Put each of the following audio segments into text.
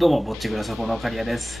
どうも、ぼっちぐらそこのカリアです。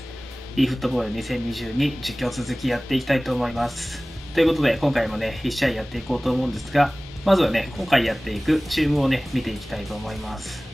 e フットボール2022実況続きやっていきたいと思います。ということで、今回もね、1試合やっていこうと思うんですが、まずはね、今回やっていくチームをね、見ていきたいと思います。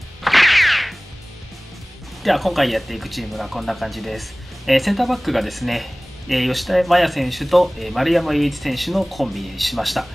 では、今回やっていくチームがこんな感じです。えーセンターバックがですね、えー吉田麻也選手と、えー丸山雄一選手のコンビにしました。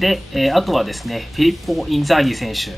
で、えーあとはですね、フィリッポ・インザーギ選手、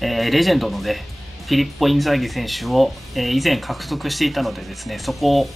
えーレジェンドのね、フィリッポ・インザーギ選手を、え以前獲得していたのでですね、そこを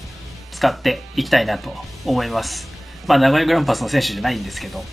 使っていきたいなと思います。まあ、名古屋グランパスの選手じゃないんですけど、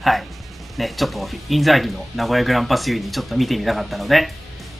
はい。ね、ちょっとインザーギの名古屋グランパス U にちょっと見てみたかったので、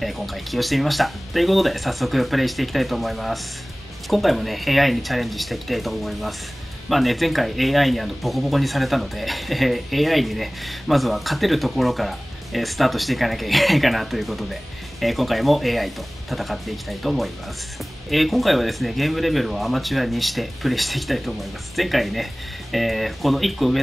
え今回起用してみました。ということで、早速プレイしていきたいと思います。今回もね、AI にチャレンジしていきたいと思います。まあね、前回 AI にあのボコボコにされたので、AI にね、まずは勝てるところから、えスタートしていかなきゃいけないかなということで、え今回も AI と戦っていきたいと思います、え今回はですねゲームレベルをアマチュアにしてプレイしていきたいと思います。前回ね、えこの1個上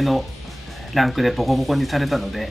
のランクでボコボコにされたので、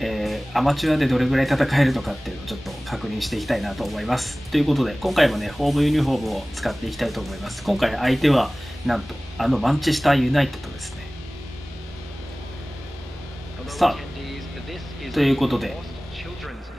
えーアマチュアでどれぐらい戦えるのかっていうのをちょっと確認していきたいなと思います。ということで今回もねホームユニフォームを使っていきたいと思います。今回相手はなんとあのマンチェスターユナイテッドですね。さあということで、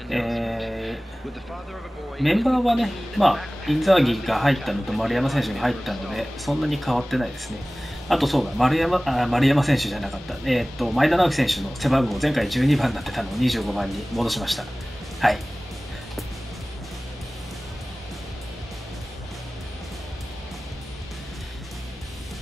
えーメンバーはね、まあ、インザーギが入ったのと丸山選手が入ったので、そんなに変わってないですね。あとそうだ、丸山あ丸山選手じゃなかった、えーっと前田直樹選手の背番号、前回12番になってたのを25番に戻しました。はい。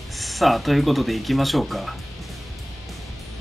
さあ、ということでいきましょうか。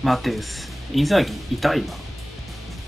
マテウス。インザーギいた今。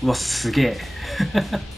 うわ、すげえ。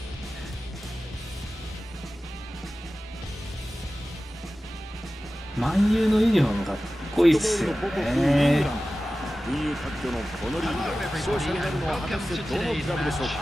万有のユニフォームかっこいいっすよね。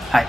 はい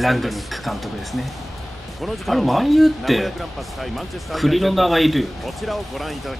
ラングニック監督ですね。あれ、万有ってクリロナがいるよね。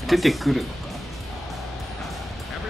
出てくるのか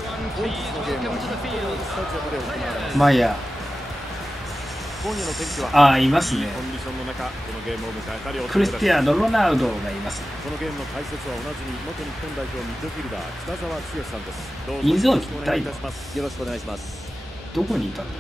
本日のゲームはヒットスタジアムで行われますマヤ、今夜の天気は？ああ、いますね。コンディションの中このゲームを迎えたクリスティアーノ・ロナウドがいますね。このゲームの解説はおなじみ元日本代表ミッドフィルダー北澤剛さんです。どうぞインゾーンよろしくお願いします。よろしくお願いします。どこにいたんだ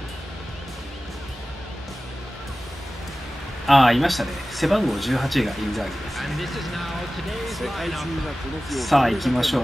ああ、いましたね。背番号18がインザーギですね。さあ行きましょう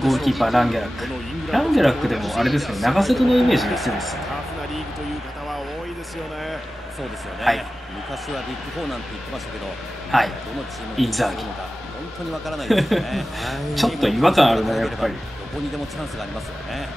ゴールキーパーランゲラックランゲラックでもあれですね長瀬戸のイメージが強いですねタフなリーグという方は多いですよねそうですよね。はい昔はビッグフォーなんて言ってましたけど、はいどのチームインザーギが本当にわからないですよね。ちょっと違和感あるなやっぱりどこにでもチャンスがありますよね。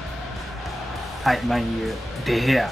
はい万有デヘア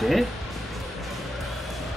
で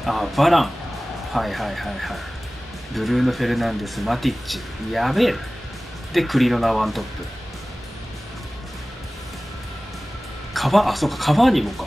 あバラン。はいはいはいはい。ブルーノ・フェルナンデスマティッチ。やべえ。でクリロナワントップ。カバあそうかカバーニもか。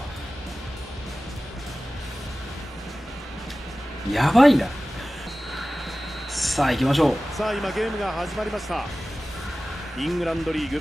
やばいな。さあ行きましょう。さあ今ゲームが始まりました。イングランドリーグ。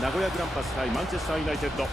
名古屋グランパス対マンチェスターユナイテッド。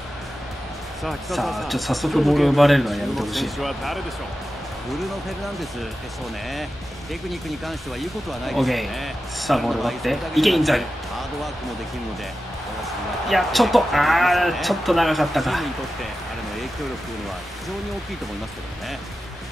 さあちょっと早速ボールを奪われるのはやめてほしい選手は誰でしょう？ブルーノ・フェルナンデスでしょうね。テクニックに関しては言うことはないですよね。さあボール奪って。いけインザーギハードワークもできるので、いやちょっとあーちょっと長かったか。チームにとって彼の影響力というのは非常に大きいと思いますけどね。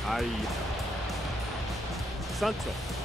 はい。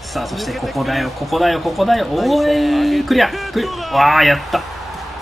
さあそしてここだよここだよここだよ。おーいクリア。クリわあやった。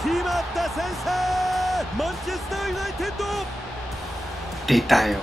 決まった先生マンチェスターユナイテッド。出たよ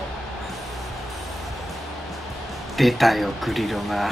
出たよクリロナ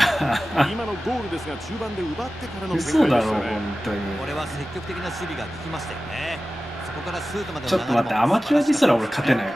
今のゴールですが中盤で奪ってからの嘘だろ本ね。当に。これは積極的な守備が効きましたよね。そこからシュートまでのちょっと待ってアマチュアですら俺勝てない。よ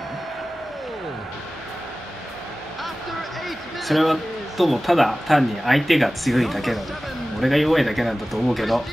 それはともただ単に相手が強いだけなんだ。俺が弱いだけなんだと思うけど。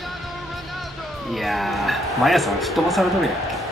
いやーマヤさん吹っ飛ばされとるやんけ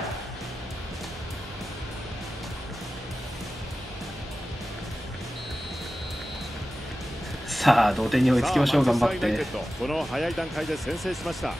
さあ同点に追いつきましょう頑張って。この早い段階で先制しました。は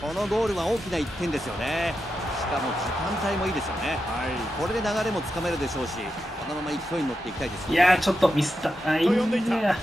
このゴールは大きな1点ですよね。しかも時間帯もいいですよね。い。これで流れもつかめるでしょうし、このまま勢いに乗っていきたいですよね。いやーちょっとミスった。あいいんだよ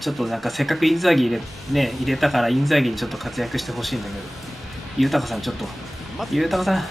ちょっとなんかせっかくインザーギ入れ,、ね、入れたからインザーギにちょっと活躍してほしいんだけど。豊さんちょっと。豊さん。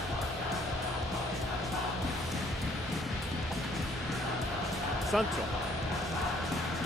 サンチョ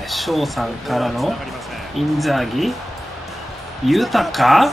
翔さんからのインザーギ豊さ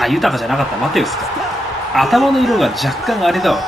あ豊じゃなかった。マテウスか。頭の色が若干あれだわ。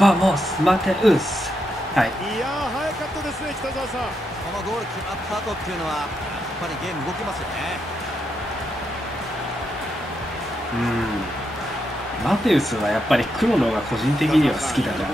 バモスマテウス。はい。いやー早かったですね北澤さん。このゴール決まった後っていうのはやっぱりゲーム動きますよね。うんマテウスはやっぱり黒のが個人的には好きだな。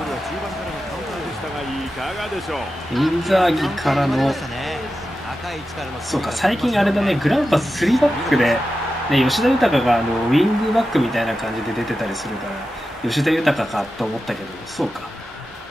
インザーギからのそうか最近あれだねグランパス3バックで、ね、吉田豊があのウィングバックみたいな感じで出てたりするから吉田豊かと思ったけどそうか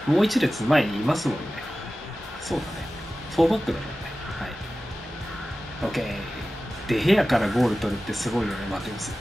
もう一列前にいますもんね。そうだね。4バックだもんね。はい。OK デヘアからゴール取るってすごいよねマテウス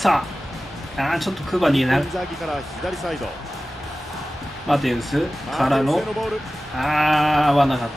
さあちょっとクーギから左サイド。マテウスからの。あー合わなかっ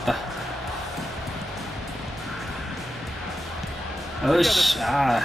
た。よしあ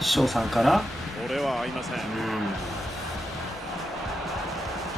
ー。翔さんから。これは合いません。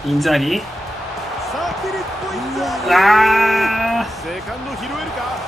インザーギ。さあフィリップ・インザーギあセカンド拾えるか？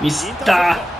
ーミスった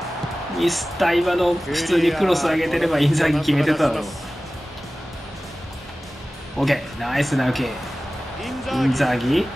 ミスった今の普通にクロス上げてればインザーギ決めてたの。OK ナイスな OK イ。ンザーギ。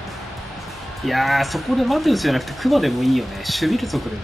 いやーそこでマテウスじゃなくてクバでもいいよね。守備力でもいいよね。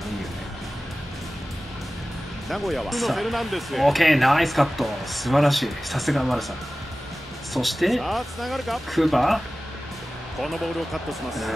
名古屋は。フェルナンデスへ。OK ナイスカット。素晴らしい。さすがマルさんそしてクバこのボールをカットします。うん。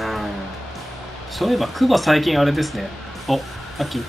そういえばクバ最近あれですね。おさっき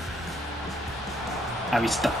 あミスった。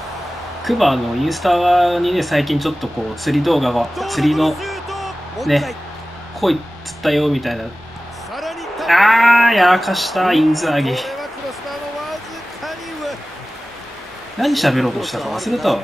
クバのインスタにね最近ちょっとこう釣り動画が釣りのシュートもう一回ね鯉釣ったよみたいな。あーやらかしたインザーギ何喋ろうとしたか忘れたわ。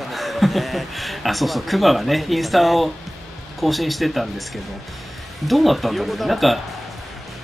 あそうそうクバがねインスタを更新してたんですけどどうなったんだろうね。なんか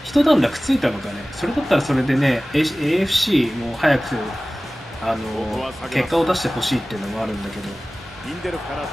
一段落ついたのかね。それだったらそれでね AFC も早くあの結果を出してほしいっていうのもあるんだけど。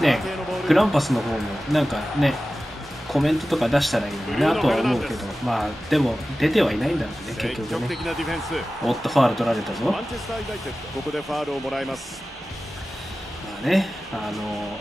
ねグランパスの方もなんかねコメントとか出したらいいなとは思うけどまあでも出てはいないんだろうね結局ね。おっとファール取られたぞ。まあね、あの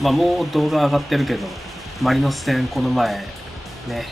まあ、もう動画上がってるけど、マリノス戦、この前、ね、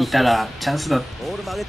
いたらチャンスだっ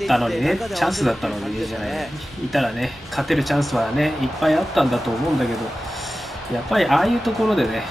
たのにね、チャンスだったのにね、じゃない、いたらね、勝てるチャンスはね、いっぱいあったんだと思うんだけど、やっぱりああいうところでね、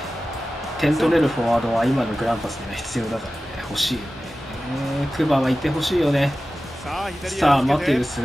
点取れるフォワードは今のグランパスには必要だからね、欲しいよね。えークバはいてほしいよね。さあマテウス、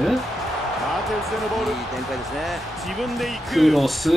クロス。オ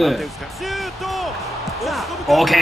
ーケー。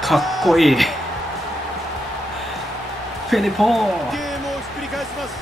かっこいい。フェリポーゲームをひっくり返します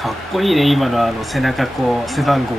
かっこいいね、今のあの背中こう、背番号。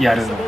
やるの今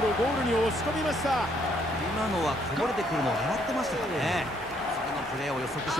のはこぼれてくるのを狙ってましたかね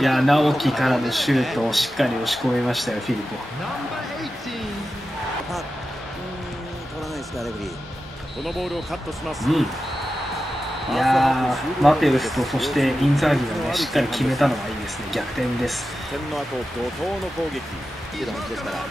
いや、直樹からのシュートをしっかり押し込みましたよ、フィリポ。あうーん取らないですかレフェリーこのボールをカットしますうん。いやー、マテウスとそしてインザーギがね、しっかり決めたのがいいですね、逆転です。点の後怒涛の攻撃いい形ですからこ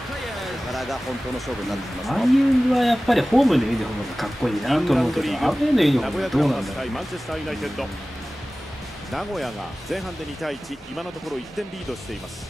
こからが本当の勝負になってきますマイユーはやっぱりホームのユニフォームがかっこいいなと思うけど、アウェーのユニフォームはどうなんだろう。名古屋が前半で2対1今のところ1点リードしています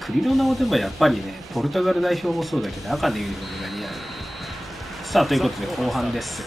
クリロナオでもやっぱりね、ポルトガル代表もそうだけど、赤のユニフォームが似合う。さあ、ということで後半です。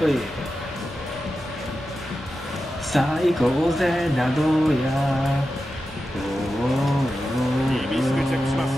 はい。さあ、行こうぜ、名古屋。おーいいミスクチェックします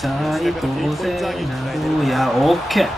さあ、行こうぜ、名古屋。オッケー。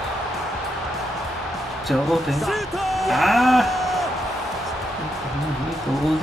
頂点。あー行こうぜ、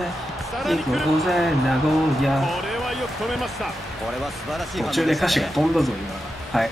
さらに来る行こうぜ、名古屋。これはよく止めましたこれは素晴らしい途中で歌詞が飛んだぞ、今。はい。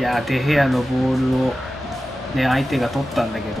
いやーデヘアのボールを、ね、相手が取ったんだけど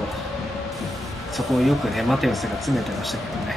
そこをよくねマテウスが詰めてましたけどね。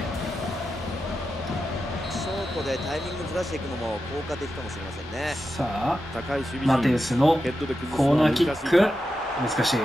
ショートでタイミングずらしていくのも効果的かもしれませんね。さあ高い守備マテウスのコーナーキック。難しい。か難しい。こ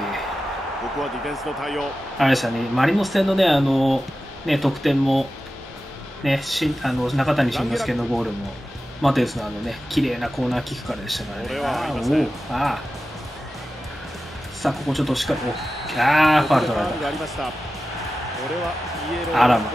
こはディフェンスの対応。あれでしたね。マリノス戦のねあのね得点もねしあの中谷慎之介のゴールもマテウスのあのね綺麗なコーナーキックからでしたからね。あおうあーさあここちょっとしっかりおあーファウル取られた。あらま。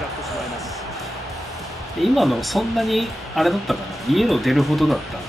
今のそんなにあれだったかな？イエロー出るほどだった？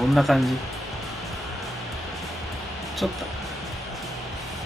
どんな感じ？ちょっと。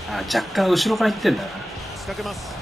あ若干後ろから行ってんだな。仕掛けます。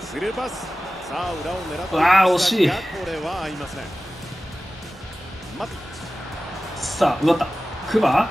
スルーパスさあ裏を狙ってこれは合いません。マティッチさあ奪った。クバ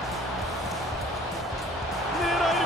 狙える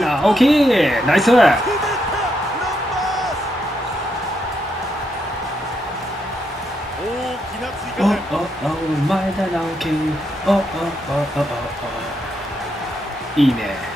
か？なオッケーナイス。おおお前だなオッケーおおおおおお。いいね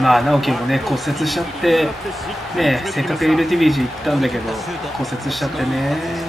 まあ直樹もね骨折しちゃってねせっかく LTVG 行ったんだけど骨折しちゃってね。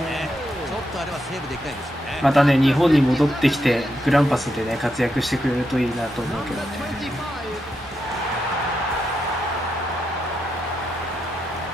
またね日本に戻ってきてグランパスでね活躍してくれるといいなと思うけどね。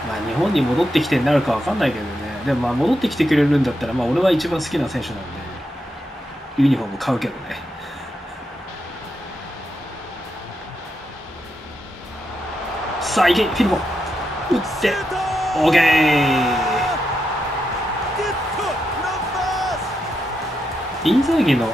まあ日本に戻ってきてになるかわかんないけどね。でもまあ戻ってきてくれるんだったらまあ俺は一番好きな選手なんでユニフォーム買うけどね。さあ行けフィリポ打ってシュート OK ゲットナンバー。インザーギの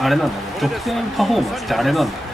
あれなんだね。得点パフォーマンスってあれなんだね。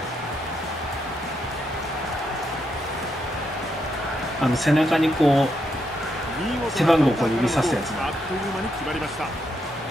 あの背中にこう背番号をこう指さすやつあっという間に決まりましたい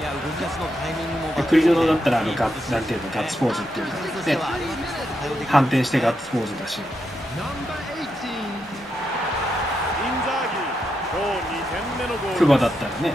や動き出しのタイミングもでクリジョノだったらあのガッなんていうのガッツポーズっていうか。ね。反転してガッツポーズだしインザーギ今日2点目のゴール。クバだったらね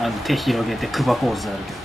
あの手広げてクバポーズあるけど、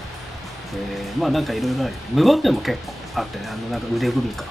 えーまあなんかいろいろある。ムバッペも結構あってね。あのなんか腕組みか。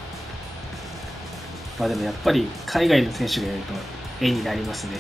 まあでもやっぱり海外の選手がやると絵になりますね。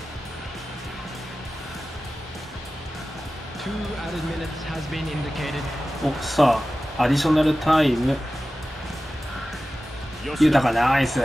Two added minutes has been indicated. おさあアディショナルタイム。豊かナイス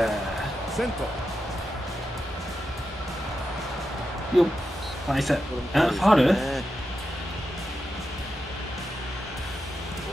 よっ。ナイス。あファール？こ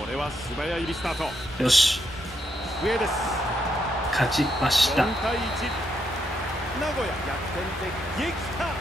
れは素早いリスタート。よし。上です。勝ちました。4対1名古屋逆転で撃破。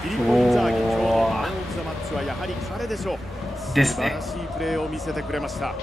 フィリッポ・インザーギ今日のマン・オブ・ザ・マッチはやはり彼でしょう。ですね。素晴らしいプレーを見せてくれました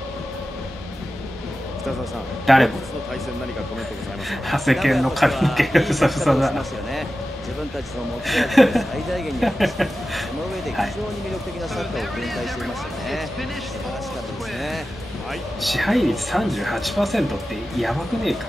北澤さん。誰も。本日の対戦何かコメントございますか？長谷健の髪の毛がふさふさだしますよね。自分たちの持ち味を最大限に生かしてその上で非常に魅力的なサッカーを展開していましたね。素晴らしかったですねはい支配率38%ってやばくねえか？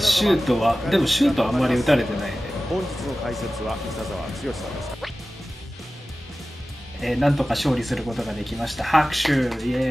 シュートはでもシュートはあんまり打たれてないね。本日の解説は北澤剛さんでしたえーなんとか勝利することができました。拍手イエ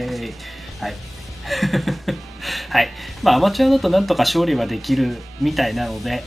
ーイ。はい はい。まあアマチュアだとなんとか勝利はできるみたいなので、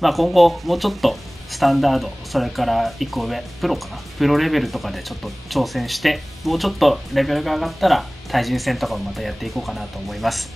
まあ、今後もうちょっとスタンダードそれから1個上プロかな。プロレベルとかでちょっと挑戦してもうちょっとレベルが上がったら対人戦とかもまたやっていこうかなと思います。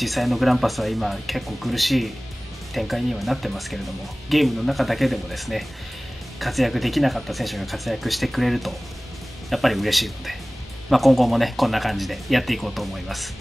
実際のグランパスは今結構苦しい展開にはなってますけれどもゲームの中だけでもですね活躍できなかった選手が活躍してくれるとやっぱり嬉しいので、まあ、今後もねこんな感じでやっていこうと思います。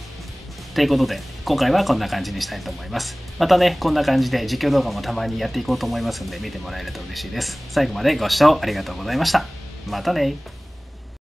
ということで今回はこんな感じにしたいと思います。またねこんな感じで実況動画もたまにやっていこうと思いますんで見てもらえると嬉しいです。最後までご視聴ありがとうございました。またね。